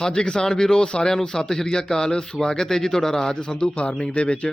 ਹਾਂਜੀ ਕਿਸਾਨ ਵੀਰੋ, ਸਾਰਿਆਂ ਨੂੰ ਸਤਿ ਸ਼੍ਰੀ ਅਕਾਲ। ਸਵਾਗਤ ਹੈ ਜੀ ਤੁਹਾਡਾ ਰਾਜ ਸੰਧੂ ਫਾਰਮਿੰਗ ਦੇ ਵਿੱਚ।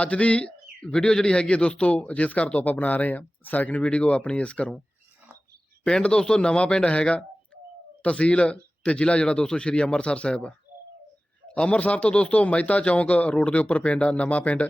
ਅੱਜ ਦੀ ਵੀਡੀਓ ਜਿਹੜੀ ਹੈਗੀ ਹੈ ਦੋਸਤੋ, ਜਿਸ ਘਰ ਤੋਂ ਆਪਾਂ ਬਣਾ ਰਹੇ ਹਾਂ ਸੈਕਿੰਡ ਵੀਡੀਓ ਆਪਣੀ ਇਸ ਘਰੋਂ। ਪਿੰਡ ਦੋਸਤੋ, ਨਵਾਂ ਪਿੰਡ ਹੈਗਾ, ਤਹਿਸੀਲ ਤੇ ਜ਼ਿਲ੍ਹਾ ਜਿਹੜਾ ਦੋਸਤੋ, ਸ਼੍ਰੀ ਅੰਮ੍ਰਿਤਸਰ ਸਾਹਿਬ ਅੰਮ੍ਰਿਤਸਰ ਤੋਂ ਦੋਸਤੋ, ਮਹਿਤਾ ਚੌਂਕ ਰੋਡ ਦੇ ਉੱਪਰ ਪਿੰਡ ਆ, ਨਵਾਂ ਪਿੰਡ।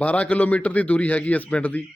12 ਕਿਲੋਮੀਟਰ ਦੀ ਦੂਰੀ ਹੈਗੀ ਇਸ ਪਿੰਡ ਦੀ।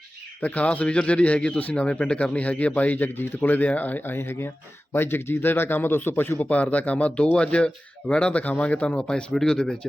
ਤਾਂ ਖਾਸ ਵਿਜ਼ਿਟ ਜਿਹੜੀ ਹੈਗੀ ਤੁਸੀਂ ਨਵੇਂ ਪਿੰਡ ਕਰਨੀ ਹੈਗੀ ਆ, ਬਾਈ ਜਗਜੀਤ ਕੋਲੇ ਦੇ ਆਏ ਆਏ ਹੈਗੇ ਆ। ਬਾਈ ਜਗਜੀਤ ਦਾ ਜਿਹੜਾ ਕੰਮ ਆ, ਦੋਸਤੋ, ਪਸ਼ੂ ਵਪਾਰ ਦਾ ਕੰਮ ਆ, ਦੋ ਅੱਜ ਵਹਿੜਾਂ ਦਿਖਾਵਾਂਗੇ ਤੁਹਾਨੂੰ ਆਪਾਂ ਇਸ ਵੀਡੀਓ ਦੇ ਵਿੱਚ।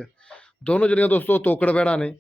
ਦੋਨੋਂ ਜਿਹੜੀਆਂ ਦੋਸਤੋ ਤੋਕੜ ਵਹਿੜਾਂ ਨੇ,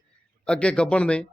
ਅੱਗੇ ਗੱਬਣ ਨੇ,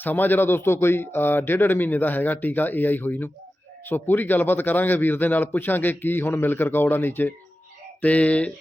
ਸਮਾਂ ਜਿਹੜਾ ਦੋਸਤੋ ਕੋਈ ਡੇਢ ਡੇਢ ਮਹੀਨੇ ਦਾ ਹੈਗਾ, ਟੀਕਾ ਏਆਈ ਹੋਈ ਨੂੰ। ਸੋ ਪੂਰੀ ਗੱਲਬਾਤ ਕਰਾਂਗੇ ਵੀਰ ਦੇ ਨਾਲ, ਪੁੱਛਾਂਗੇ ਕੀ ਹੁਣ ਮਿਲ ਰਿਕਾਰਡ ਆ ਨੀਚੇ। ਤੇ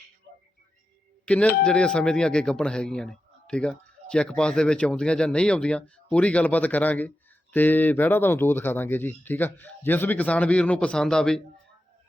ਕਿੰਨੇ ਜਿਹੜੇ ਸਮੇਂ ਦੀਆਂ ਅੱਗੇ ਗੱਬਣ ਹੈਗੀਆਂ ਨੇ, ਠੀਕ ਆ? ਚੈੱਕ ਪਾਸ ਦੇ ਵਿੱਚ ਆਉਂਦੀਆਂ ਜਾਂ ਨਹੀਂ ਆਉਂਦੀਆਂ, ਪੂਰੀ ਗੱਲਬਾਤ ਕਰਾਂਗੇ। ਤੇ ਵਹਿੜਾ ਤੁਹਾਨੂੰ ਦੋ ਦਿਖਾ ਦਾਂਗੇ ਜੀ, ਠੀਕ ਆ? ਜਿਸ ਵੀ ਕਿਸਾਨ ਵੀਰ ਨੂੰ ਪਸੰਦ ਆਵੇ,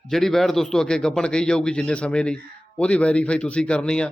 ਜਿਹੜੀ ਵਹਿੜ ਦੋਸਤੋ ਅੱਗੇ ਗੱਬਣ ਕਹੀ ਜਾਊਗੀ ਜਿੰਨੇ ਸਮੇਂ ਲਈ, ਉਹਦੀ ਵੈਰੀਫਾਈ ਤੁਸੀਂ ਕਰਨੀ ਆ,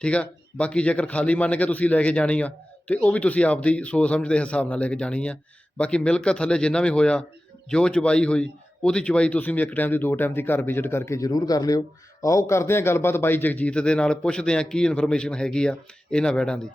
ਠੀਕ ਆ? ਬਾਕੀ ਜੇਕਰ ਖਾਲੀ ਮੰਨ ਕੇ ਤੁਸੀਂ ਲੈ ਕੇ ਜਾਣੀ ਆ, ਤੇ ਉਹ ਵੀ ਤੁਸੀਂ ਆਪਦੀ ਸੋਚ ਸਮਝ ਦੇ ਹਿਸਾਬ ਨਾਲ ਲੈ ਕੇ ਜਾਣੀ ਆ। ਬਾਕੀ ਮਿਲਕ ਥੱਲੇ ਜਿੰਨਾ ਵੀ ਹੋਇਆ, ਜੋ ਚਵਾਈ ਹੋਈ, ਉਹਦੀ ਚੁਬਾਈ ਤੁਸੀਂ ਵੀ ਇੱਕ ਟਾਈਮ ਦੀ, ਦੋ ਟਾਈਮ ਦੀ ਘਰ ਵਿਜ਼ਿਟ ਕਰਕੇ ਜ਼ਰੂਰ ਕਰ ਲਿਓ। ਆਓ ਕਰਦੇ ਹਾਂ ਗੱਲਬਾਤ ਬਾਈ ਜਗਜੀਤ ਦੇ ਨਾਲ, ਪੁੱਛਦੇ ਹਾਂ ਕੀ ਇਨਫੋਰਮੇਸ਼ਨ ਹੈਗੀ ਆ ਇਹਨਾਂ ਵਹਿੜਾਂ ਦੀ।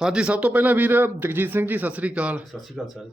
ਹਾਂਜੀ ਸਭ ਤੋਂ ਪਹਿਲਾਂ ਵੀਰ ਜਗਜੀਤ ਸਿੰਘ ਜੀ ਸਤਿ ਸ੍ਰੀ ਅਕਾਲ। ਸਤਿ ਸ਼੍ਰੀ ਅਕਾਲ ਸਰ।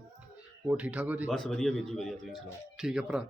ਹੋਰ ਠੀਕ ਠਾਕ ਹੋ ਜੀ? ਬਸ ਵਧੀਆ ਵੀਰ ਜੀ ਵਧੀਆ ਤੁਸੀਂ ਸੁਣਾਓ? ਠੀਕ ਹੈ ਭਰਾ।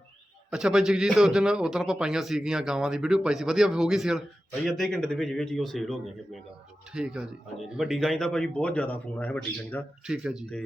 ਅੱਛਾ ਬਾਈ ਜਗਜੀਤ ਉਸ ਦਿਨ ਉਦੋਂ ਆਪਾਂ ਪਾਈਆਂ ਸੀਗੀਆਂ ਗਾਵਾਂ ਦੀ ਵੀਡੀਓ ਪਾਈ ਸੀ। ਵਧੀਆ ਹੋ ਗਈ ਸੇਲ? ਭਾਈ ਅੱਧੇ ਘੰਟੇ ਦੇ ਵਿੱਚ ਵਿੱਚ ਹੀ ਉਹ ਸੇਲ ਹੋ ਗਈਆਂ ਸੀ ਆਪਣੀਆਂ ਗਾਵਾਂ ਚੋਂ। ਠੀਕ ਆ ਜੀ। ਹਾਂਜੀ ਹਾਂਜੀ ਵੱਡੀ ਗਾਂ ਦਾ ਭਾਜੀ ਬਹੁਤ ਜ਼ਿਆਦਾ ਫੋਨ ਆਇਆ ਵੱਡੀ ਗਾਂ ਦਾ। ਠੀਕ ਹੈ ਜੀ। ਤੇ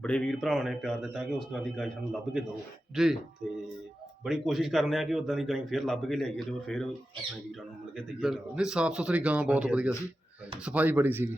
ਬੜੇ ਵੀਰ ਭਰਾਵਾਂ ਨੇ ਪਿਆਰ ਦਿੱਤਾ ਕਿ ਉਸ ਤਰ੍ਹਾਂ ਦੀ ਗਾਂ ਸਾਨੂੰ ਲੱਭ ਕੇ ਦਿਓ। ਜੀ। ਤੇ ਬੜੀ ਕੋਸ਼ਿਸ਼ ਕਰਨੇ ਆ ਕਿ ਉਦਾਂ ਦੀ ਗਾਂ ਫਿਰ ਲੱਭ ਕੇ ਲਿਆਈਏ ਤੇ ਉਹ ਫਿਰ ਆਪਣੇ ਵੀਰਾਂ ਨੂੰ ਮਿਲ ਕੇ ਦੇਈਏ। ਬਿਲਕੁਲ। ਨਹੀਂ ਸਾਫ਼ ਸੁਥਰੀ ਗਾਂ ਬਹੁਤ ਵਧੀਆ ਸੀ। ਹਾਂਜੀ। ਸਫ਼ਾਈ ਬੜੀ ਸੀਗੀ।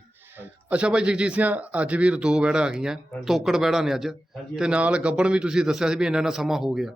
ਅੱਛਾ ਬਾਈ ਜਗਜੀਤ ਸਿੰਘ ਅੱਜ ਵੀਰ ਦੋ ਵੜਾ ਆ ਗਈਆਂ। ਤੋਕੜ ਵੜਾ ਨੇ ਅੱਜ। ਤੇ ਨਾਲ ਗੱਬਣ ਵੀ ਤੁਸੀਂ ਦੱਸਿਆ ਸੀ ਵੀ ਇੰਨਾ ਇੰਨਾ ਸਮਾਂ ਹੋ ਗਿਆ।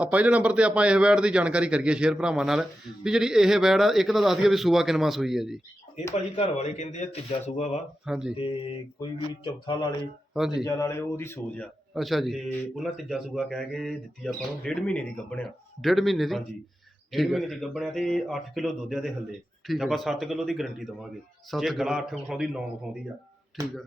ਆ ਪਹਿਲੇ ਨੰਬਰ ਤੇ ਆਪਾਂ ਇਹ ਵੈੜ ਦੀ ਜਾਣਕਾਰੀ ਕਰੀਏ ਸ਼ੇਅਰ ਭਰਾਵਾਂ ਨਾਲ ਵੀ ਜਿਹੜੀ ਇਹ ਆ ਇੱਕ ਤਾਂ ਦੱਸ ਦਈਏ ਵੀ ਸੂਆ ਕਿਨਵਾਂ ਸੂਈ ਹੈ ਜੀ। ਇਹ ਭਾਜੀ ਘਰ ਵਾਲੇ ਕਹਿੰਦੇ ਆ ਤੀਜਾ ਸੂਆ ਵਾ। ਹਾਂਜੀ। ਤੇ ਕੋਈ ਵੀ ਚੌਥਾ ਲਾਲੇ ਤੀਜਾ ਲਾਲੇ ਉਹਦੀ ਸੋਚ ਆ। ਅੱਛਾ ਜੀ। ਤੇ ਉਹਨਾਂ ਤੀਜਾ ਸੂਆ ਕਹਿ ਕੇ ਦਿੱਤੀ ਆਪਾਂ ਨੂੰ ਡੇਢ ਮਹੀਨੇ ਦੀ ਗੱਭਣਿਆ ਡੇਢ ਮਹੀਨੇ ਦੀ? ਹਾਂਜੀ। ਡੇਢ। ਮਹੀਨੇ ਦੀ ਗੱਭਣਿਆ ਤੇ 8 ਕਿਲੋ ਦੁੱਧ ਆ ਦੇ ਹੱਲੇ। ਠੀਕ ਤੇ ਹੈ। ਆਪਾਂ 7 ਕਿਲੋ ਦੀ ਗਾਰੰਟੀ ਦਵਾਂਗੇ। ਸੱਤ ਜੇ ਕਿਲੋ। ਗਲਾ 8 ਵਿਖਾਉਂਦੀ 9 ਵਿਖਾਉਂਦੀ ਆ। ਠੀਕ ਹੈ।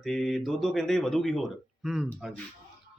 ਤੇ ਦੁੱਧੋਂ ਕਹਿੰਦੇ ਵਧੂਗੀ ਹੋਰ। ਹੂੰ। ਹਾਂਜੀ।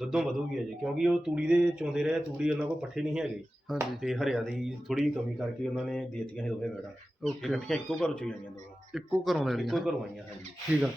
ਦੁੱਧੋਂ ਵਧੂਗੀ ਅਜੇ ਕਿਉਂਕਿ ਉਹ ਤੂੜੀ ਦੇ ਚੋਂਦੇ ਰਹੇ ਤੂੜੀ ਉਹਨਾਂ ਕੋਲ ਪੱਠੇ ਨਹੀਂ ਹੈਗੇ। ਹਾਂਜੀ। ਤੇ ਹਰਿਆ ਦੀ ਥੋੜੀ ਕਮੀ ਕਰਕੇ ਉਹਨਾਂ ਨੇ ਦੇਤੀਆਂ ਸੀ ਦੋਵੇਂ ਵੈੜਾਂ ਇਹ ਓਕੇ। ਇਕੱਠੀਆਂ ਇੱਕੋ ਘਰੋਂ ਚੋਂ ਆਈਆਂ ਦੋਵੇਂ। ਇੱਕੋ ਘਰੋਂ ਇੱਕੋ ਲੈਣੀਆਂ ਘਰੋਂ ਆਈਆਂ ਹਾਂਜੀ। ਠੀਕ ਆ।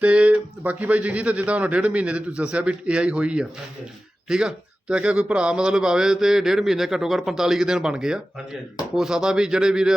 ਤੇ ਬਾਕੀ ਬਾਈ ਜਗਜੀਤ ਜਿੱਦਾਂ ਹੁਣ ਡੇਢ ਮਹੀਨੇ ਦੀ ਤੁਸੀਂ ਦੱਸਿਆ ਵੀ ਏਆਈ ਹੋਈ ਆ। ਹਾਂਜੀ ਹਾਂਜੀ। ਠੀਕ ਆ? ਤੇ ਅਗਰ ਕੋਈ ਭਰਾ ਮਤਲਬ ਆਵੇ ਤੇ ਡੇਢ ਮਹੀਨੇ ਘੱਟੋ ਘੱਟ 45 ਕੁ ਦਿਨ ਬਣ ਗਏ ਆ। ਹਾਂਜੀ ਹਾਂਜੀ। ਹੋ ਸਕਦਾ ਵੀ ਜਿਹੜੇ ਵੀਰ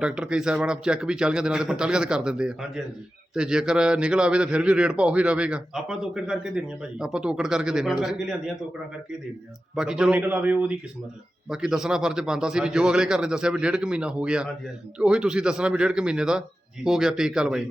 ਡਾਕਟਰ ਕਈ ਸਾਹਿਬਾਨ ਚੈੱਕ ਵੀ 40 ਦਿਨਾਂ ਤੇ 45 ਤੇ ਕਰ ਦਿੰਦੇ ਆ। ਹਾਂਜੀ ਹਾਂਜੀ। ਤੇ ਜੇਕਰ ਨਿਕਲ ਆਵੇ ਤਾਂ ਫਿਰ ਵੀ ਰੇਟ ਭਾਅ ਉਹੀ ਰਹੇਗਾ। ਆਪਾਂ ਤੋਕੜ ਕਰਕੇ ਦੇਣੀਆਂ ਭਾਜੀ। ਆਪਾਂ ਤੋਕੜ ਕਰਕੇ ਦੇਣੀ ਤੋਕੜਾਂ ਤੁਸੀਂ। ਕਰਕੇ ਲਿਆਂਦੀਆਂ ਤੋਕੜਾਂ ਕਰਕੇ ਦੇਣੀਆਂ। ਬਾਕੀ ਚਲੋ ਨਿਕਲ ਆਵੇ ਉਹਦੀ ਕਿਸਮਤ। ਹੈ ਬਾਕੀ ਦੱਸਣਾ ਫਰਜ਼ ਬਣਦਾ ਸੀ ਵੀ ਜੋ ਅਗਲੇ ਘਰ ਨੇ ਦੱਸਿਆ ਵੀ ਡੇਢ ਕੁ ਮਹੀਨਾ ਹੋ ਗਿਆ। ਹਾਂਜੀ ਹਾਂਜੀ। ਤੇ ਉਹੀ ਤੁਸੀਂ ਦੱਸਣਾ ਵੀ ਡੇਢ ਕੁ ਮਹੀਨੇ ਦਾ ਹੋ ਗਿਆ ਟੀਕਾ ਲਵਾਈ।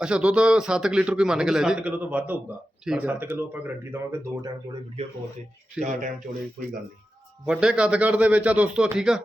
ਅੱਛਾ ਦੁੱਧ 7 ਲੀਟਰ ਕੋਈ ਮੰਨ ਕੇ ਲੈ ਜੇ? 7 ਕਿਲੋ ਤੋਂ ਵੱਧ ਹੋਊਗਾ। ਠੀਕ ਪਰ ਹੈ। 7 ਕਿਲੋ ਆਪਾਂ ਗਾਰੰਟੀ ਦਵਾਂਗੇ ਦੋ ਟਾਈਮ ਚੋਲੇ ਵੀਡੀਓ ਕਾਲ ਤੇ ਚਾਰ ਟਾਈਮ ਚੋਲੇ ਕੋਈ ਗੱਲ ਨਹੀਂ। ਵੱਡੇ ਕੱਦ ਕੱਦ ਦੇ ਵਿੱਚ ਆ ਦੋਸਤੋ ਠੀਕ ਆ?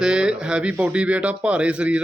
ਤੇ ਹੈਵੀ ਬਾਡੀ weight ਆ ਭਾਰੇ ਸਰੀਰ।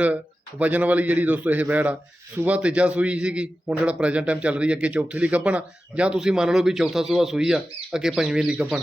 ਵਜਨ ਵਾਲੀ ਜਿਹੜੀ ਦੋਸਤੋ ਇਹ ਵੈੜ ਆ ਸੂਬਾ ਤੀਜਾ ਸੂਈ ਸੀਗੀ ਹੁਣ ਜਿਹੜਾ ਪ੍ਰੈਜ਼ੈਂਟ ਟਾਈਮ ਚੱਲ ਰਹੀ ਹੈ ਅੱਗੇ ਚੌਥੀ ਲਈ ਗੱਭਣ ਆ, ਜਾਂ ਤੁਸੀਂ ਮੰਨ ਲਓ ਵੀ ਚੌਥਾ ਸੂਆ ਸੂਈ ਆ ਅੱਗੇ ਪੰਜਵੀਂ ਲਈ ਗੱਭਣ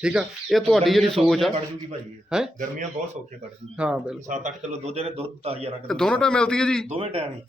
ਠੀਕ ਆ? ਇਹ ਤੁਹਾਡੀ ਜਿਹੜੀ ਸੋਚ ਆ। ਕੱਢ ਜੂਗੀ ਭਾਜੀ ਇਹ। ਹੈਂ? ਗਰਮੀਆਂ ਬਹੁਤ ਸੌਖੇ ਕੱਢ ਜੂਗੀ ਹਾਂ ਬਿਲਕੁਲ। 7-8 ਕਿਲੋ ਦੁੱਧ ਨੇ ਦੁੱਧ ਤਾਜ਼ੀ ਤੇ ਦੋਨੋਂ ਟਾਈਮ ਮਿਲਦੀ ਹੈ ਜੀ? ਦੋਵੇਂ ਟਾਈਮ ਹੀ।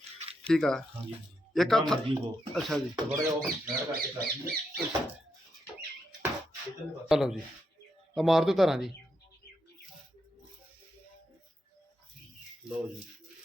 ਠੀਕ ਆ। ਹਾਂਜੀ ਇੱਕ ਹੱਥ ਜੀ ਉਹ ਅੱਛਾ ਜੀ। ਥੋੜਾ ਜਿਹਾ ਉਹ ਬੈਠ ਕਰਕੇ ਕਰਦੀ ਹੈ ਇੱਧਰ ਨੂੰ ਚਲੋ ਜੀ। ਆ ਮਾਰ ਦਿਓ ਧਾਰਾਂ ਜੀ। ਲਓ ਜੀ।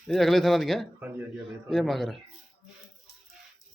ਇਹ ਅਗਲੇ ਥਾਂ ਦੀਆਂ? ਹਾਂਜੀ ਹਾਂਜੀ ਅਵੇ ਇਹ ਮਗਰ।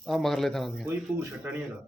ਆ ਮਗਰਲੇ ਥਾਂ ਦੀਆਂ। ਕੋਈ ਪੂਰ ਛੱਟਾ ਨਹੀਂ ਹੈਗਾ।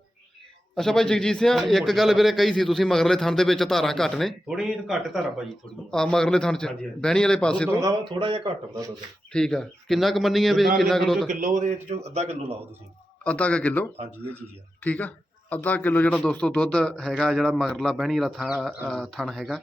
ਅੱਛਾ ਭਾਈ ਜਗਜੀਤ ਸਿੰਘ ਇੱਕ ਗੱਲ ਵੀਰੇ ਕਹੀ ਸੀ ਤੁਸੀਂ ਮਗਰਲੇ ਥਣ ਦੇ ਵਿੱਚ ਧਾਰਾਂ ਘੱਟ ਨੇ। ਥੋੜੀ ਘੱਟ ਧਾਰਾ ਭਾਜੀ ਥੋੜੀ ਆ ਮਗਰਲੇ ਥਣ 'ਚ ਹਾਂਜੀ, ਹਾਂਜੀ। ਬਹਿਣੀ ਵਾਲੇ ਪਾਸੇ ਤੋਂ। ਥੋੜਾ ਜਿਹਾ ਘੱਟ ਹੁੰਦਾ ਦੁੱਧ। ਠੀਕ ਆ। ਕਿੰਨਾ ਕੁ ਮੰਨੀਏ ਵੀ ਕਿੰਨਾ ਕੁ ਦੁੱਧ? ਕਿਲੋ ਦੇ ਵਿੱਚੋਂ ਅੱਧਾ ਕਿਲੋ ਲਾਓ ਤੁਸੀਂ। ਅੱਧਾ ਕੁ ਕਿਲੋ? ਹਾਂਜੀ ਇਹ ਚੀਜ਼ ਆ। ਠੀਕ ਆ। ਅੱਧਾ ਕਿਲੋ ਜਿਹੜਾ ਦੋਸਤੋ ਦੁੱਧ ਹੈਗਾ ਜਿਹੜਾ ਮਗਰਲਾ ਬਹਿਣੀ ਵਾਲਾ ਥਾ- ਅ, ਥਣ ਹੈਗਾ।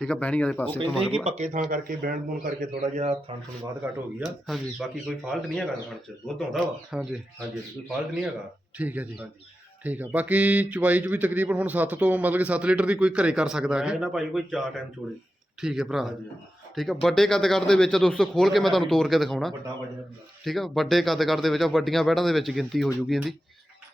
ਠੀਕ ਆ ਬਹਿਣੀ ਵਾਲੇ ਉਹ ਪਾਸੇ ਤੋਂ ਕਹਿੰਦੇ ਸੀ ਕਿ ਪੱਕੇ ਥਾਂ ਕਰਕੇ ਬੈਂਡ ਬੂਨ ਕਰਕੇ ਥੋੜਾ ਜਿਹਾ ਥਾਂ ਥੋੜਾ ਬਾਅਦ ਘੱਟ ਹੋ ਗਈ ਆ। ਹਾਂਜੀ। ਬਾਕੀ ਕੋਈ ਫਾਲਟ ਨਹੀਂ ਹੈਗਾ ਥਾਂ ਚ ਦੁੱਧ ਆਉਂਦਾ ਵਾ। ਹਾਂਜੀ। ਹਾਂਜੀ ਕੋਈ ਫਾਲਟ ਨਹੀਂ ਹੈਗਾ। ਠੀਕ ਹੈ ਜੀ। ਹਾਂਜੀ। ਠੀਕ ਆ ਬਾਕੀ ਚੁਵਾਈ ਚ ਵੀ ਤਕਰੀਬਨ ਹੁਣ 7 ਤੋਂ ਮਤਲਬ ਕਿ 7 ਲੀਟਰ ਦੀ ਕੋਈ ਘਰੇ ਕਰ ਸਕਦਾ ਮੈਂ ਹੈ ਕਹਿੰਦਾ ਭਾਈ ਕੋਈ ਚਾਰ ਟਾਈਮ ਚੋਲੇ। ਠੀਕ ਹੈ ਭਰਾ। ਹਾਂਜੀ। ਠੀਕ ਆ ਵੱਡੇ ਕੱਦ ਕੱਦ ਦੇ ਵਿੱਚ ਆ ਦੋਸਤੋ ਖੋਲ ਕੇ ਮੈਂ ਤੁਹਾਨੂੰ ਤੋੜ ਕੇ ਦਿਖਾਉਣਾ। ਵੱਡਾ ਹੁੰਦਾ ਠੀਕ ਆ ਵੱਡੇ ਕੱਦ ਕੱਦ ਦੇ ਵਿੱਚ ਆ ਵੱਡੀਆਂ ਬੈੜਾਂ ਦੇ ਵਿੱਚ ਗਿਣਤੀ ਹੋ ਜੂਗੀ ਇਹਦੀ।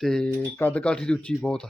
ਤੇ ਕੱਦ ਕਾਠੀ ਦੀ ਉੱਚੀ ਬਹੁਤ ਆ।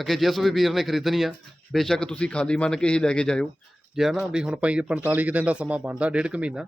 ਅੱਗੇ ਜਿਸ ਵੀ ਵੀਰ ਨੇ ਖਰੀਦਣੀ ਆ ਬੇਸ਼ੱਕ ਤੁਸੀਂ ਖਾਲੀ ਮੰਨ ਕੇ ਹੀ ਲੈ ਕੇ ਜਾਇਓ। ਜੇ ਹੈ ਨਾ ਵੀ ਹੁਣ ਪਈ 45 ਕੁ ਦਿਨ ਦਾ ਸਮਾਂ ਬਣਦਾ, ਡੇਢ ਕੁ ਮਹੀਨਾ,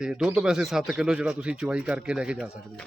ਤੇ ਦੁੱਧ ਵੈਸੇ 7 ਕਿਲੋ ਜਿਹੜਾ ਤੁਸੀਂ ਚੁਆਈ ਕਰਕੇ ਲੈ ਕੇ ਜਾ ਸਕਦੇ ਹੋ।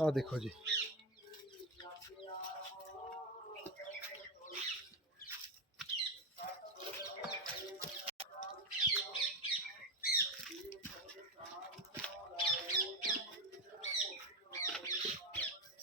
ਆਹ ਦੇਖੋ ਜੀ।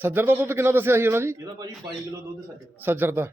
ਸੱਜਰ ਦਾ ਦੁੱਧ ਕਿੰਨਾ ਦੱਸਿਆ ਸੀ ਉਹਨਾਂ ਜੀ? ਇਹਦਾ ਭਾਜੀ 22 ਕਿਲੋ ਦੁੱਧ ਸੱਜੇ ਸੱਜਰ ਦਾ।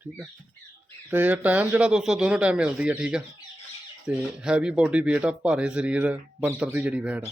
ਠੀਕ ਹੈ ਤੇ ਟਾਈਮ ਜਿਹੜਾ ਦੋਸਤੋ ਦੋਨੋਂ ਟਾਈਮ ਮਿਲਦੀ ਹੈ ਠੀਕ ਹੈ ਤੇ ਹੈਵੀ ਬੋਡੀ weight ਆ ਭਾਰੇ ਸਰੀਰ ਬੰਤਰ ਦੀ ਜਿਹੜੀ ਵੈੜ ਆ।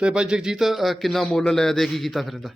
ਤੇ ਬਾਈ ਜਗਜੀਤ ਕਿੰਨਾ ਮੁੱਲ ਲੈ ਦੇ ਕੀ ਕੀਤਾ ਫਿਰ ਇਹਦਾ?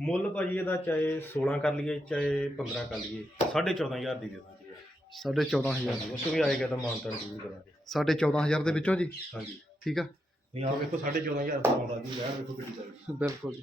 ਮੁੱਲ ਭਾਜੀ ਇਹਦਾ ਚਾਹੇ 16 ਕਰ ਲਈਏ ਚਾਹੇ 15 ਕਰ ਲਈਏ 14500 ਦੀ ਦੇ ਦਾਂਗੇ 14000 ਹਾਂਜੀ ਉਸ ਤੋਂ ਵੀ ਆਏਗਾ ਤਾਂ ਮਾਨਤਾਨ ਜ਼ਰੂਰ ਕਰਾਂਗੇ। ਸਾਢੇ 14000 ਦੇ ਵਿੱਚੋਂ ਜੀ? ਹਾਂਜੀ। ਠੀਕ ਆ। ਨਹੀਂ ਆ ਵੇਖੋ 14500 ਦਾ ਆਉਂਦਾ ਜੀ ਵੈਰ ਵੇਖੋ ਕਿੱਡੀ ਚੱਲਦੀ ਬਿਲਕੁਲ ਜੀ।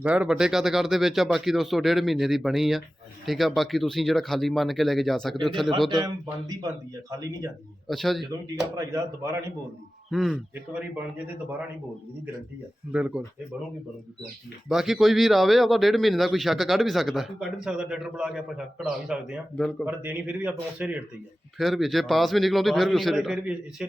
ਵੈੜ ਵੱਡੇ ਕੱਦ ਕੱਦ ਦੇ ਵਿੱਚ ਆ ਬਾਕੀ ਦੋਸਤੋ ਡੇਢ ਮਹੀਨੇ ਦੀ ਬਣੀ ਆ ਠੀਕ ਆ ਬਾਕੀ ਤੁਸੀਂ ਜਿਹੜਾ ਖਾਲੀ ਮੰਨ ਕੇ ਲੈ ਕੇ ਜਾ ਸਕਦੇ ਹੋ ਥੱਲੇ ਦੁੱਧ। ਬੰਦੀ ਬੰਦੀ ਆ ਖਾਲੀ ਨਹੀਂ ਜਾਂਦੀ। ਅੱਛਾ ਜੀ। ਜਦੋਂ ਵੀ ਟੀਕਾ ਭਰਾਈ ਦਾ ਦੁਬਾਰਾ ਨਹੀਂ ਬੋਲਦੀ। ਹੂੰ। ਇੱਕ ਵਾਰੀ ਬਣ ਜੇ ਤੇ ਦੁਬਾਰਾ ਨਹੀਂ ਬੋਲਦੀ ਇਹਦੀ ਗਾਰੰਟੀ ਆ। ਬਿਲਕੁਲ। ਇਹ ਬਣੂਗੀ ਬਣੂਗੀ ਗਾਰੰਟੀ ਆ। ਬਾਕੀ ਕੋਈ ਵੀਰ ਆਵੇ ਆਪਦਾ ਡੇਢ ਮਹੀਨੇ ਦਾ ਕੋਈ ਸ਼ੱਕ ਕੱਢ ਵੀ ਸਕਦਾ। ਕੋਈ ਕੱਢ ਵੀ ਸਕਦਾ ਡਾਕਟਰ ਬੁਲਾ ਕੇ ਆਪਾਂ ਸ਼ੱਕ ਕਢਾ ਵੀ ਸਕਦੇ ਆ। ਬਿਲਕੁਲ। ਪਰ ਦੇਣੀ ਫਿਰ ਵੀ ਆਪਾਂ ਉਸੇ ਰੇਟ ਤੇ ਹੀ ਆ। ਫਿਰ ਵੀ ਜੇ ਪਾਸ ਵੀ ਨਿਕਲਾਉਂਦੀ ਫਿਰ ਵੀ ਉਸੇ ਰੇਟ ਫਿਰ ਵੀ ਇਸੇ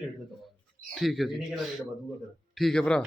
ਰੇਟ ਤੇ ਦਵਾਂਗੇ। ਠੀਕ ਹੈ ਜੀ। ਨਹੀਂ ਕਿ ਰੇਟ ਵਧੂਗਾ ਫਿਰ? ਠੀਕ ਹੈ ਭਰਾ।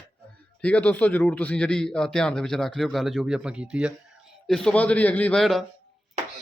ਠੀਕ ਹੈ ਦੋਸਤੋ ਜਰੂਰ ਤੁਸੀਂ ਜਿਹੜੀ ਅ, ਧਿਆਨ ਦੇ ਵਿੱਚ ਰੱਖ ਲਿਓ ਗੱਲ ਜੋ ਵੀ ਆਪਾਂ ਕੀਤੀ ਆ ਇਸ ਤੋਂ ਬਾਅਦ ਜਿਹੜੀ ਅਗਲੀ ਵੈੜ ਆ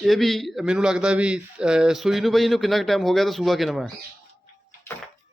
ਇਹ ਵੀ ਮੈਨੂੰ ਲੱਗਦਾ ਵੀ ਅ, ਸੂਈ ਨੂੰ ਬਈ ਇਹਨੂੰ ਕਿੰਨਾ ਕੁ ਟਾਈਮ ਹੋ ਗਿਆ ਤੇ ਸੂਆ ਕਿੰਨਾ ਹੈ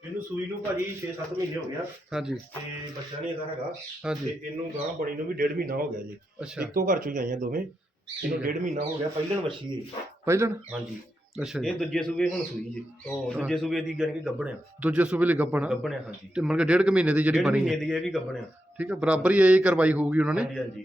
ਇਹਨੂੰ ਸੂਈ ਨੂੰ ਭਾਜੀ 6-7 ਮਹੀਨੇ ਹੋ ਗਿਆ ਹਾਂਜੀ। ਤੇ ਬੱਚਾ ਨਹੀਂ ਇਹਦਾ ਹੈਗਾ ਤੇ ਹਾਂਜੀ ਇਹਨੂੰ ਗਾਂ ਬਣੀ ਨੂੰ ਵੀ ਡੇਢ ਮਹੀਨਾ ਹੋ ਗਿਆ ਜੀ। ਅੱਛਾ। ਇੱਕੋ ਘਰ ਚੋਂ ਹੀ ਆਈਆਂ ਦੋਵੇਂ। ਇਹਨੂੰ ਡੇਢ ਮਹੀਨਾ ਹੋ ਗਿਆ ਪਹਿਲਣ ਵੱਛੀ ਹੈ ਪਹਿਲਣ? ਹਾਂਜੀ। ਅੱਛਾ ਜੀ। ਇਹ ਦੂਜੇ ਸੂਬੇ ਹੁਣ ਸੂਈ ਜੀ। ਉਹ ਦੂਜੇ ਸੂਬੇ ਦੀ ਜਾਨੀ ਕਿ ਗੱਬਣਿਆ ਦੂਜੇ ਸੂਬੇ ਲਈ ਗੱਬਣ। ਗੱਬਣਿਆ ਹਾਂਜੀ। ਤੇ ਮਤਲਬ ਕਿ ਡੇਢ ਕੁ ਮਹੀਨੇ ਦੀ ਜਿਹੜੀ ਬਣੀ ਮਹੀਨੇ ਹੈ। ਦੀ ਇਹ ਵੀ ਗੱਬਣਿਆ ਠੀਕ ਹੈ ਬਰਾਬਰ ਹੀ ਇਹ ਕਰਵਾਈ ਹੋਊਗੀ ਉਹਨਾਂ ਨੇ। ਹਾਂਜੀ ਹਾਂਜੀ।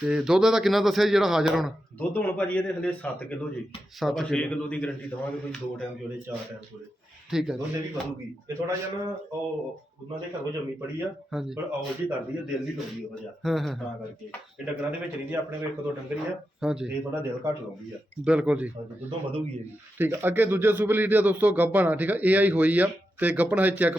ਤੇ ਦੁੱਧ ਦਾ ਕਿੰਨਾ ਦੱਸਿਆ ਜਿਹੜਾ ਹਾਜ਼ਰ ਹੋਣਾ? ਦੁੱਧ ਹੁਣ ਭਾਜੀ ਇਹਦੇ ਹਲੇ 7 ਕਿਲੋ ਜੀ। 7 ਆਪਾਂ 6 ਕਿਲੋ। ਦੀ ਗਾਰੰਟੀ ਦਵਾਂਗੇ ਕੋਈ 2 ਟਾਈਮ ਚੋਲੇ 4 ਟਾਈਮ ਚੋਲੇ ਠੀਕ ਹੈ ਜੀ। ਇਹ ਵੀ ਵਧੂਗੀ ਇਹ ਥੋੜਾ ਜਿਹਾ ਨਾ ਉਹ ਉਹਨਾਂ ਦੇ ਘਰੋਂ ਜੰਮੀ ਪੜੀ ਆ ਹਾਂਜੀ। ਪਰ ਆਉਲ ਜੀ ਕਰਦੀ ਆ ਦਿਲ ਨਹੀਂ ਲਾਉਂਦੀ ਉਹ ਜਿਹਾ ਹਾਂ ਹਾਂ ਹਾਂ, ਤਾਂ ਕਰਕੇ। ਇਹ ਡੰਗਰਾਂ ਦੇ ਵਿੱਚ ਰਹਿੰਦੀ ਆ, ਆਪਣੇ ਕੋਲ ਇੱਕ ਦੋ ਡੰਗਰ ਹੀ ਆ। ਹਾਂਜੀ। ਇਹ ਥੋੜਾ ਦਿਲ ਘੱਟ ਲਾਉਂਦੀ ਆ। ਬਿਲਕੁਲ ਜੀ। ਹਾਂਜੀ, ਦੁੱਧੋਂ ਵਧੂਗੀ ਇਹ ਵੀ। ਠੀਕ ਆ। ਅੱਗੇ ਦੂਜੇ ਸੂਬੇ ਲਈ ਜਿਹੜਾ ਦੋਸਤੋ ਗੱਬਣ ਆ ਠੀਕ ਆ? ਏਆਈ ਹੋਈ ਆ ਤੇ ਗੱਬਣ ਹੈ ਚੈੱਕ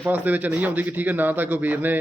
ਪਾਸ ਦੇ ਵਿੱਚ ਨਹੀਂ ਆਉਂਦੀ ਕਿ ਠੀਕ ਹੈ ਨਾ ਤਾਂ ਵੀਰ ਨੇ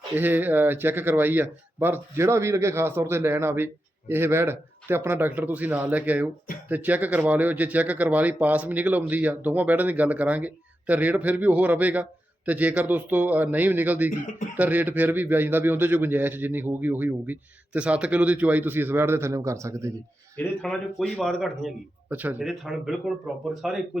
ਇਹ ਚੈੱਕ ਕਰਵਾਈ ਆ। ਪਰ ਜਿਹੜਾ ਵੀਰ ਅੱਗੇ ਖਾਸ ਤੌਰ ਤੇ ਲੈਣ ਆਵੇ ਇਹ ਵੈੜ ਤੇ ਆਪਣਾ ਡਾਕਟਰ ਤੁਸੀਂ ਨਾਲ ਲੈ ਕੇ ਆਇਓ ਤੇ ਚੈੱਕ ਕਰਵਾ ਲਿਓ। ਜੇ ਚੈੱਕ ਕਰਵਾ ਲਈ ਪਾਸ ਵੀ ਨਿਕਲ ਆਉਂਦੀ ਆ ਦੋਵਾਂ ਵੈੜਾਂ ਦੀ ਗੱਲ ਕਰਾਂਗੇ। ਤੇ ਰੇਟ ਫਿਰ ਵੀ ਉਹ ਰਹੇਗਾ ਤੇ ਜੇਕਰ ਦੋਸਤੋ ਨਹੀਂ ਨਿਕਲਦੀ ਤਾਂ ਰੇਟ ਫਿਰ ਵੀ ਵਿਆਜ ਦਾ ਵੀ ਉਹਦੇ ਚੋਂ ਗੁੰਜਾਇਸ਼ ਜਿੰਨੀ ਹੋਊਗੀ ਉਹੀ ਹੋਊਗੀ। ਤੇ 7 ਕਿਲੋ ਦੀ ਚੁਆਈ ਤੁਸੀਂ ਇਸ ਵੈੜ ਦੇ ਥੱਲੇ ਕਰ ਸਕਦੇ ਜੀ। ਇਹਦੇ ਥਾਣਾ 'ਚ ਕੋਈ ਵਾਰ ਘੱਟ ਨਹੀਂ ਹੈਗੀ। ਅੱਛਾ ਜੀ। ਇਹਦੇ ਥਣ ਬਿਲਕੁਲ ਪ੍ਰੋਪਰ ਸਾਰੇ ਇੱਕੋ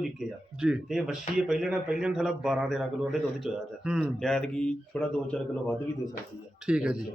ਜਿੱਕੇ ਆ। ਜੀ। ਤੇ ਇਹ ਵੱਛੀ ਹੈ ਪਹਿਲੇ ਨਾਲ ਪਹਿਲੇ ਨਾਲ ਥਲਾ 12 13 ਕਿਲੋ ਦੇ ਦੁੱਧ ਚੋਇਆ ਜਾ ਹੂੰ। ਸ਼ਾਇਦ ਕੀ ਥੋੜਾ 2-4 ਕਿਲੋ ਵੱਧ ਵੀ ਦੇ ਸਕਦੀ ਆ। ਠੀਕ ਹੈ ਜੀ।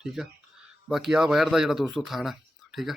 ਠੀਕ ਆ। ਬਾਕੀ ਆ ਵਾਇਰ ਦਾ ਜਿਹੜਾ ਦੋਸਤੋ ਥਾਣਾ ਠੀਕ ਆ।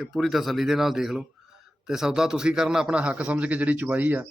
ਇਹ ਪੂਰੀ ਤਸੱਲੀ ਦੇ ਨਾਲ ਦੇਖ ਲਓ। ਤੇ ਸੌਦਾ ਤੁਸੀਂ ਕਰਨਾ ਆਪਣਾ ਹੱਕ ਸਮਝ ਕੇ ਜਿਹੜੀ ਚੁਬਾਈ ਆ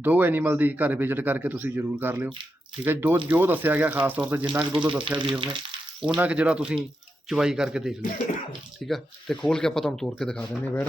ਦੋ ਐਨੀਮਲ ਦੀ ਘਰ ਵਿਜ਼ਿਟ ਕਰਕੇ ਤੁਸੀਂ ਜ਼ਰੂਰ ਕਰ ਲਿਓ। ਠੀਕ ਹੈ ਦੋ ਜੋ ਦੱਸਿਆ ਗਿਆ ਖਾਸ ਤੌਰ ਤੇ, ਜਿੰਨਾ ਕੁ ਦੁੱਧ ਦੱਸਿਆ ਵੀਰ ਨੇ, ਉਹਨਾਂ ਕੁ ਜਿਹੜਾ ਤੁਸੀਂ ਚਵਾਈ ਕਰਕੇ ਦੇਖ ਲਿਓ। ਠੀਕ ਹੈ? ਤੇ ਖੋਲ ਕੇ ਆਪਾਂ ਤੁਹਾਨੂੰ ਤੋੜ ਕੇ ਦਿਖਾ ਦਿੰਦੇ ਹਾਂ ਵੈੜ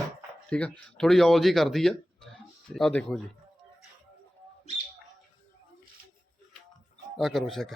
ਠੀਕ ਆ ਥੋੜੀ ਔਲ ਜੀ ਕਰਦੀ ਆ ਆ ਦੇਖੋ ਜੀ। ਆ ਕਰੋ ਚੈੱਕ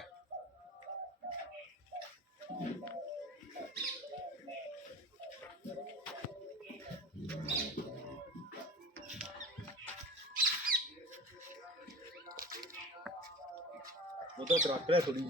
ਉਹ ਤਾਂ ਟਰੱਕ ਹੈ ਥੋੜੀ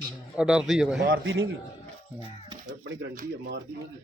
ਜੀ ਆ ਡਰਦੀ ਆ ਵੈਸੇ ਮਾਰਦੀ ਨਹੀਂ ਗਈ ਆਪਣੀ ਗਰੰਟੀ ਹੈ ਮਾਰਦੀ ਨਹੀਂ ਗਈ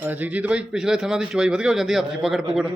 ਅਹ ਜਗਜੀਤ ਭਾਈ ਪਿਛਲੇ ਥਾਂ ਦੀ ਚੁਆਈ ਵਧੀਆ ਹੋ ਜਾਂਦੀ ਹੱਥ 'ਚ ਪਕੜ ਪੁਕੜ।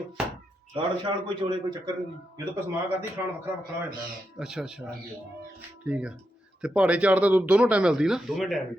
ਛਾਲ ਛਾਲ ਕੋਈ ਚੋਲੇ ਕੋਈ ਚੱਕਰ ਨਹੀਂ ਜਦੋਂ ਕਸਮਾ ਕਰਦੀ ਖਾਣ ਵੱਖਰਾ ਵੱਖਰਾ ਹੋ ਜਾਂਦਾ। ਇਹਦਾ। ਅੱਛਾ। ਅੱਛਾ ਹਾਂਜੀ। ਠੀਕ ਆ। ਤੇ ਪਹਾੜੇ ਚਾੜ ਤਾਂ ਦੋ- ਦੋਨੋਂ ਟਾਈਮ ਮਿਲਦੀ ਨਾ? ਦੋਵੇਂ ਟਾਈਮ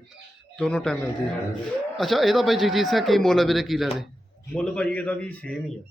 ਦੋਨੋਂ ਟਾਈਮ ਮਿਲਦੀ ਹੈ ਅੱਛਾ ਇਹਦਾ ਭਾਈ ਜਗਜੀਤ ਸਿੰਘ ਕੀ ਮੁੱਲ ਆ ਵੀਰੇ ਕੀ ਲੈ ਦੇ? ਮੁੱਲ ਭਾਜੀ ਇਹਦਾ ਵੀ ਸੇਮ ਹੀ ਆ।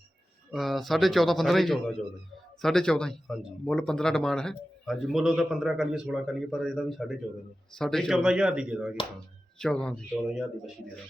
ਅਹ ਸਾਢੇ 14 15 ਹੀ? 14 14 ਸਾਢੇ 14 ਹੀ? ਹਾਂਜੀ। ਮੁੱਲ 15 ਡਿਮਾਂਡ ਹੈ। ਹਾਂਜੀ ਮੁੱਲ ਉਹਦਾ 15 ਕਰੀਏ 16 ਕਰੀਏ ਪਰ ਇਹਦਾ ਵੀ 14.5 ਨੇ ਸਾਢੇ ਇਹ 14 14000 ਦੀ ਦੇ ਦਾਂਗੇ ਹਾਂ 14 ਦੀ। 14000 ਦੀ ਦੇ ਦਾਂਗੇ।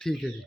ਠੀਕ ਹੈ ਜੀ।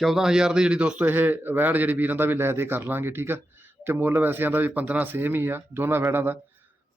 14000 ਦੀ ਜਿਹੜੀ ਦੋਸਤੋ ਇਹ ਵੈੜ ਜਿਹੜੀ ਵੀਰਾਂ ਦਾ ਵੀ ਲੈ ਦੇ ਕਰ ਲਾਂਗੇ ਠੀਕ ਆ। ਤੇ ਮੁੱਲ ਵੈਸਿਆਂ ਦਾ ਵੀ 15 ਸੇਮ ਹੀ ਆ ਦੋਨਾਂ ਵੈੜਾਂ ਦਾ।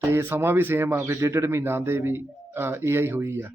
ਤੇ ਸਮਾਂ ਵੀ ਸੇਮ ਆ ਵੀ ਡੇਢ ਡੇਢ ਮਹੀਨਾ ਦੇ ਵੀ ਏਆਈ ਹੋਈ ਆ।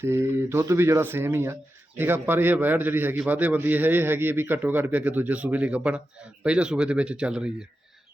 ਤੇ ਦੁੱਧ ਵੀ ਜਿਹੜਾ ਸੇਮ ਹੀ ਆ। ਠੀਕ ਆ ਪਰ ਇਹ ਵੈੜ ਜਿਹੜੀ ਹੈਗੀ ਵਾਧੇ ਬੰਦੀ ਹੈ ਇਹ ਹੈਗੀ ਵੀ ਘੱਟੋ ਘੱਟ ਵੀ ਅੱਗੇ ਦੂਜੇ ਸੂਬੇ ਲਈ ਗੱਭਣ। ਪਹਿਲੇ ਸੂਬੇ ਦੇ ਵਿੱਚ ਚੱਲ ਰਹੀ ਹੈ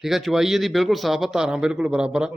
ਠੀਕ ਆ ਚੁਆਈ ਇਹਦੀ ਬਿਲਕੁਲ ਸਾਫ਼ ਆ ਧਾਰਾਂ ਬਿਲਕੁਲ ਬਰਾਬਰ ਆ।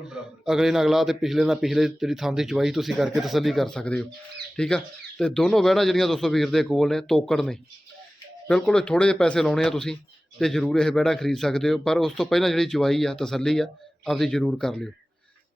ਅਗਲੇ ਨਾਲ ਅਗਲਾ ਤੇ ਪਿਛਲੇ ਨਾਲ ਪਿਛਲੇ ਜਿਹੜੀ ਥਾਂ ਦੀ ਚੁਆਈ ਤੁਸੀਂ ਕਰਕੇ ਤਸੱਲੀ ਕਰ ਸਕਦੇ ਹੋ। ਠੀਕ ਆ ਤੇ ਦੋਨੋਂ ਵਹਿਣਾ ਜਿਹੜੀਆਂ ਦੋਸਤੋ ਵੀਰ ਦੇ ਕੋਲ ਨੇ ਤੋਕੜ ਨੇ। ਬਿਲਕੁਲ ਥੋੜੇ ਜਿਹੇ ਪੈਸੇ ਲਾਉਣੇ ਆ ਤੁਸੀਂ ਤੇ ਜ਼ਰੂਰ ਇਹ ਵਹਿਣਾ ਖਰੀਦ ਸਕਦੇ ਹੋ ਪਰ ਉਸ ਤੋਂ ਪਹਿਲਾਂ ਜਿਹੜੀ ਚੁਆਈ ਆ ਤਸੱਲੀ ਆ ਆਪਦੀ ਜ਼ਰੂਰ ਕਰ ਲਿਓ।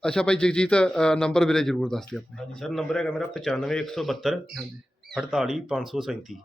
ਅੱਛਾ ਭਾਈ ਜਗਜੀਤ ਨੰਬਰ ਵੀਰੇ ਜ਼ਰੂਰ ਦੱਸ ਦਿਓ ਆਪਣੇ। ਹਾਂਜੀ ਸਰ ਨੰਬਰ ਹੈਗਾ ਮੇਰਾ 95172 ਹਾਂਜੀ। 48537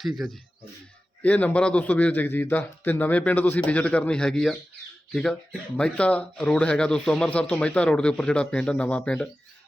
ਠੀਕ ਹੈ ਜੀ। ਹਾਂਜੀ। ਇਹ ਨੰਬਰ ਆ ਦੋਸਤੋ ਵੀਰ ਜਗਜੀਤ ਦਾ ਤੇ ਨਵੇਂ ਪਿੰਡ ਤੁਸੀਂ ਵਿਜ਼ਿਟ ਕਰਨੀ ਹੈਗੀ ਆ ਠੀਕ ਆ? ਮਹਿਤਾ ਰੋਡ ਹੈਗਾ ਦੋਸਤੋ ਅੰਮ੍ਰਿਤਸਰ ਤੋਂ ਮਹਿਤਾ ਰੋਡ ਦੇ ਉੱਪਰ ਜਿਹੜਾ ਪਿੰਡ ਨਵਾਂ ਪਿੰਡ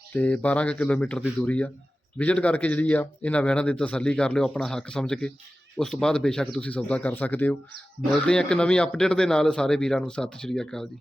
ਤੇ 12 ਕੁ ਕਿਲੋਮੀਟਰ ਦੀ ਦੂਰੀ ਆ। ਵਿਜ਼ਿਟ ਕਰਕੇ ਜਿਹੜੀ ਆ ਇਹਨਾਂ ਵੈਣਾਂ ਦੀ ਤਸੱਲੀ ਕਰ ਲਿਓ ਆਪਣਾ ਹੱਕ ਸਮਝ ਕੇ ਉਸ ਤੋਂ ਬਾਅਦ ਬੇਸ਼ੱਕ ਤੁਸੀਂ ਸੌਦਾ ਕਰ ਸਕਦੇ ਹੋ। ਮਿਲਦੇ ਆ ਇੱਕ ਨਵੀਂ ਅਪਡੇਟ ਦੇ ਨਾਲ ਸਾਰੇ ਵੀਰਾਂ ਨੂੰ ਸਤਿ ਸ਼੍ਰੀ ਅਕਾਲ ਜੀ।